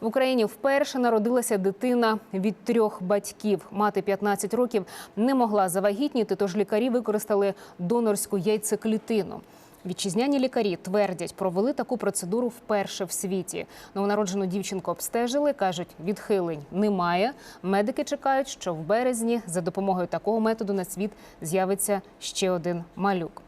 В Україні вперше народилася дитина від трьох батьків. Мати 15 років не могла завагітніти, тож лікарі використали донорську яйцеклітину. Вітчизняні лікарі твердять, провели таку процедуру вперше в світі. Новонароджену дівчинку обстежили, кажуть, відхилень немає. Медики чекають, що в березні за допомогою такого методу на світ з'явиться ще один малюк.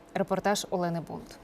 Репортаж Олени Бунт.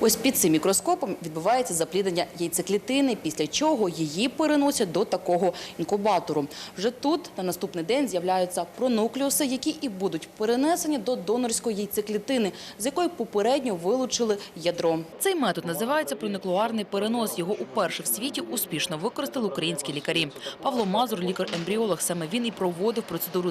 Ось під цим мікроскопом відбувається запліднення яйцеклітини, після чого її переносять до такого інкубатору. Вже тут на наступний день з'являються пронуклеуси, які і будуть перенесені до донорської яйцеклітини, з якої попередньо вилучили ядро. Цей метод називається пронуклеарний перенос. Його уперше в світі успішно використали українські лікарі. Павло Мазур, лікар-ембріолог, саме він і проводив процедуру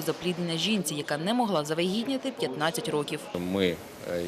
запліднення жінці, яка не могла завагітніти 15 років. Мы э,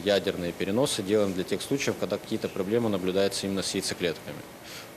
ядерные переносы делаем для тех случаев, когда какие-то проблемы наблюдаются именно с яйцеклетками.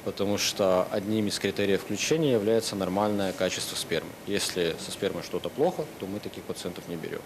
Потому что одним из критериев включения является нормальное качество спермы. Если со спермой что-то плохо, то мы таких пациентов не берем.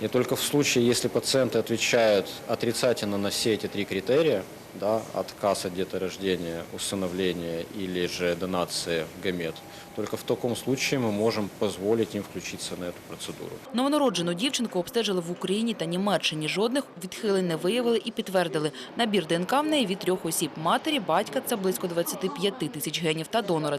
Не только в случае, если пациенты отвечают отрицательно на все эти три критерия, да, отказ от деторождения, усыновления или же донации гамет, только в таком случае мы можем позволить им включиться на эту процедуру. Новонароджену дівчинку обстежили в Україні та Німеччині. Жодних відхилень не виявили і підтвердили. Набір ДНК в неї від трьох осіб. Матері, батька – це близько 25 тисяч генів та донора –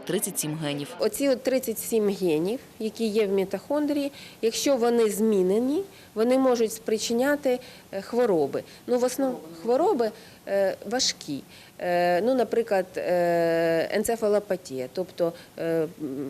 37 генів. Оці от 37 генів, які є в мітохондрії, якщо вони змінені, вони можуть спричиняти е, хвороби. Ну, в основному хвороби е, важкі. Е, Ну, наприклад, е, енцефалопатія, тобто е,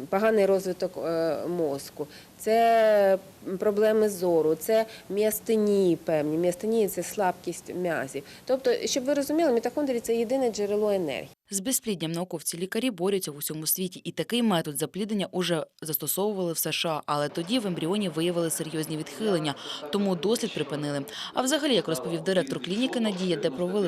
поганий розвиток е, мозку, це проблеми зору, це міастенії певні. Міастенії – це слабкість м'язів. Тобто, щоб ви розуміли, мітохондрії – це єдине джерело енергії. З безпліддям науковці-лікарі борються в усьому світі, і такий метод запліднення уже застосовували в США, але тоді в ембріоні виявили серйозні відхилення, тому дослід припинили. А взагалі, як розповів директор клініки Надія, де провели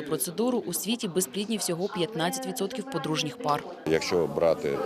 процедуру, у світі безплідні всього 15% подружніх пар. Якщо брати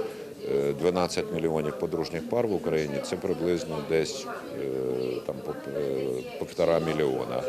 е, 12 мільйонів подружніх пар в Україні, це приблизно десь е, там по, е, півтора мільйона.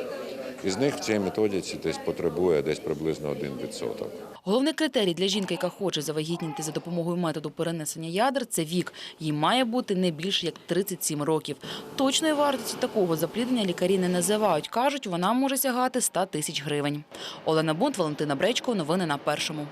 Із них в цій методиці десь потребує десь приблизно 1%. Головний критерій для жінки, яка хоче завагітніти за допомогою методу перенесення ядер, це вік. Їй має бути не більше як 37 років. Точної вартості такого запліднення лікарі не називають. Кажуть, вона може сягати 100 тисяч гривень. Олена Бунт, Валентина Бречко. Новини на першому.